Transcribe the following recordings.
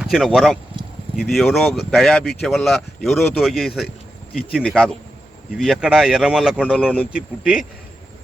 ఇచ్చిన వరం. ఇది ఎవరో దయాభిక్ష వల్ల ఎవరో తోగి ఇచ్చింది కాదు. ఇది ఎక్కడ ఎర్రమల్ల కొండలో నుంచి పుట్టి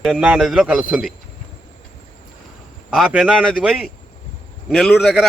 పెన్నా నదిలో కలుస్తుంది. ఆ పెన్నా నది పోయి నెల్లూరు దగ్గర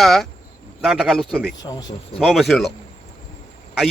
దాంట్లో కలుస్తుంది. సోమశిలలో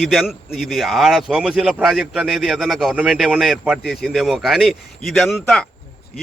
ఇది ఇది ఆ సోమశిల ప్రాజెక్ట్ అనేది ఏదైనా గవర్నమెంట్ ఏమన్నా ఏర్పాటు చేసిందేమో కానీ ఇదంతా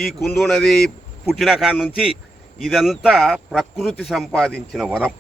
ఈ కుందు నది పుట్టిన కాడ నుంచి ఇదంతా ప్రకృతి సంపాదించిన వరం.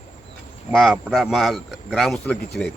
మా ప్ర- మా గ్రామస్తులకు ఇచ్చినది.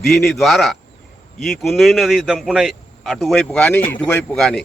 దీని ద్వారా ఈ కుందు నది దంపున అటువైపు కానీ ఇటువైపు కానీ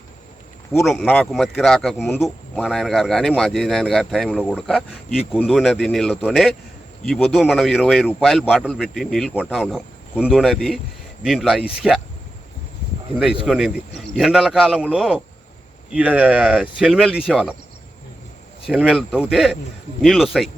పూర్వం నాకు మతికి రాకకు ముందు మా నాయనగారు కానీ మా జయనాయన గారి టైంలో కూడా ఈ కుందు నది నీళ్ళతోనే ఈ పొద్దు మనం ఇరవై రూపాయలు బాటిల్ పెట్టి నీళ్ళు కొంటా ఉన్నాం. కుందు నది దీంట్లో ఇసుక కింద ఇసుకొనింది ఎండల కాలంలో ఈడ సెల్మేలు తీసేవాళ్ళం. సెల్మేలు తవ్వితే నీళ్ళు వస్తాయి.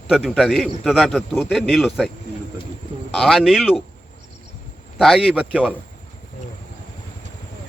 ఉత్తది ఉంటుంది ఉత్త దాంట్లో తవ్వితే నీళ్ళు వస్తాయి. ఆ నీళ్ళు తాగి బతికేవాళ్ళం.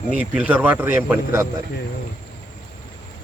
నీ ఫిల్టర్ వాటర్ ఏం పనికిరాదు.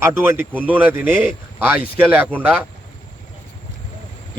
అటువంటి కుందు నదిని ఆ ఇసుక లేకుండా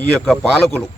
ఈ యొక్క పాలకులు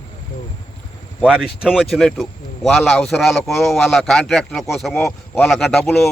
వారి ఇష్టం వచ్చినట్టు వాళ్ళ అవసరాలకో వాళ్ళ కాంట్రాక్టుల కోసమో వాళ్ళ డబ్బులు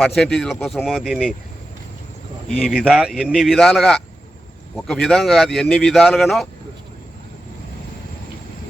పర్సెంటేజ్ల కోసమో దీన్ని ఈ విధా ఎన్ని విధాలుగా ఒక విధంగా కాదు ఎన్ని విధాలుగానో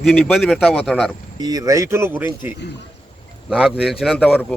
దీన్ని ఇబ్బంది పెట్టబోతున్నారు ఈ రైతును గురించి నాకు తెలిసినంత వరకు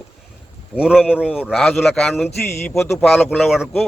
పూర్వమురు రాజుల కాడ నుంచి ఈ పొద్దు పాలకుల వరకు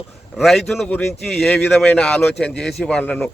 రైతును గురించి ఏ విధమైన ఆలోచన చేసి వాళ్ళను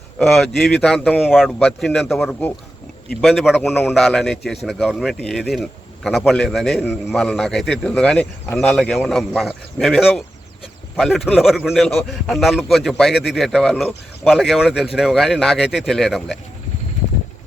జీవితాంతం వాడు బతికినంత వరకు ఇబ్బంది పడకుండా ఉండాలని చేసిన గవర్నమెంట్ ఏది కనపడలేదని మళ్ళీ నాకైతే తెలియదు. కానీ అన్నాళ్ళకి ఏమన్నా మేమేదో పల్లెటూళ్ళ వరకు ఉండే అన్నాళ్ళు కొంచెం పైగా తిరిగేట వాళ్ళు వాళ్ళకి ఏమైనా తెలిసినేమో కానీ నాకైతే తెలియడంలే.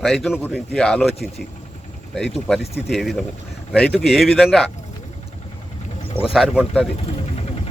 రైతుల గురించి ఆలోచించి రైతు పరిస్థితి ఏ విధము రైతుకు ఏ విధంగా ఒకసారి పండుతుంది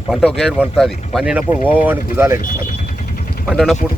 పంట ఒకేడు పండుతుంది పండినప్పుడు ఓ అని బుధాలేపిస్తారు పండినప్పుడు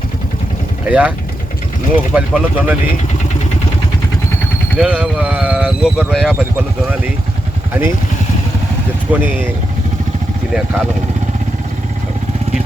అయ్యా నువ్వు ఒక పది పళ్ళు జొన్నలి ఇంకొక అయ్యా పది పళ్ళు జొన్నలి అని తెచ్చుకొని తినే కాలం ఉంది.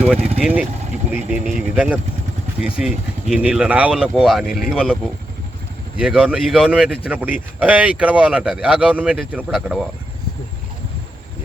ఇటువంటి దీన్ని ఇప్పుడు దీన్ని ఈ విధంగా తీసి ఈ నీళ్ళ నా వల్లకు ఆ నీళ్ళు ఈ వల్లకు ఏ గవర్న ఈ గవర్నమెంట్ ఇచ్చినప్పుడు ఇక్కడ ఏ ఇక్కడ ఆ గవర్నమెంట్ ఇచ్చినప్పుడు అక్కడ పోవాలి.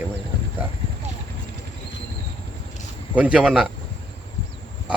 ఏమైనా అంత? కొంచెమన్నా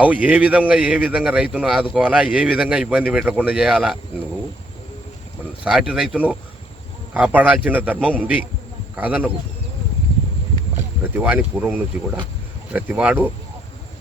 అవు ఏ విధంగా ఏ విధంగా రైతును ఆదుకోవాలా ఏ విధంగా ఇబ్బంది పెట్టకుండా చేయాలా? నువ్వు మన సాటి రైతును కాపాడాల్సిన ధర్మం ఉంది. కాదన్నకూడదు ప్రతివాని పూర్వం నుంచి కూడా ప్రతివాడు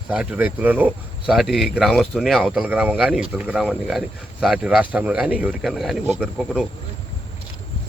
సాటి రైతులను సాటి గ్రామస్తుని అవతల గ్రామం కానీ ఇవతల గ్రామాన్ని కానీ సాటి రాష్ట్రంలో కానీ ఎవరికైనా కానీ ఒకరికొకరు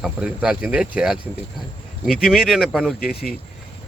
సంప్రదించాల్సిందే చేయాల్సిందే కానీ మితిమీరిన పనులు చేసి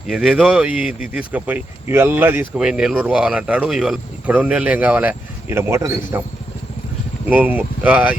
ఏదేదో ఇది తీసుకుపోయి ఇవెల్లా తీసుకుపోయి నెల్లూరు పోవాలంటాడు ఇవాళ ఇక్కడ ఉండే ఏం కావాలి? ఇక్కడ మోటార్ తీసినాం నువ్వు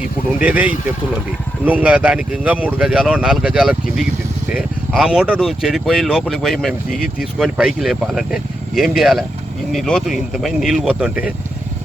ఇప్పుడు ఉండేదే ఈ చెప్పులు ఉంది నువ్వు దానికి ఇంకా మూడు గజాలు నాలుగు గజాల కిందికి తీస్తే ఆ మోటారు చెడిపోయి లోపలికి పోయి మేము దిగి తీసుకొని పైకి లేపాలంటే ఏం చేయాలి? ఇన్ని లోతు ఇంతమైన నీళ్ళు పోతుంటే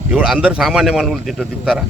ఇప్పుడు అందరు సామాన్య మనుషులు తింటూ దిగుతారా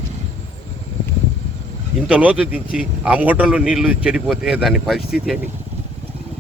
ఇంత లోతు దించి ఆ మోటార్లో నీళ్ళు చెడిపోతే దాని పరిస్థితి ఏమి?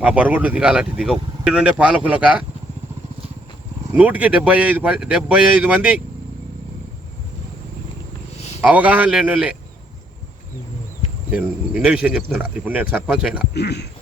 మా పరుగుడ్లు దిగాలంటే దిగవు. ఇక్కడ పాలకులక నూటికి డెబ్బై ఐదు డెబ్బై ఐదు మంది అవగాహన లేనిలే నేను నిన్న విషయం చెప్తున్నా. ఇప్పుడు నేను సర్పంచ్ అయినా.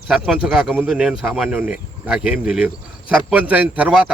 సర్పంచ్ కాకముందు నేను సామాన్యుడిని నాకేం తెలియదు. సర్పంచ్ అయిన తర్వాత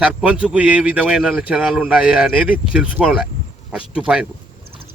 సర్పంచ్కు ఏ విధమైన లక్షణాలు ఉన్నాయి అనేది తెలుసుకోవాలి? ఫస్ట్ పాయింట్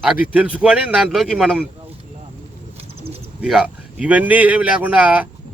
అది తెలుసుకొని దాంట్లోకి మనం ఇక ఇవన్నీ ఏమి లేకుండా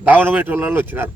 దావన వాళ్ళు వచ్చినారు.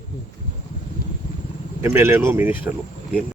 ఎమ్మెల్యేలు మినిస్టర్లు. ఏం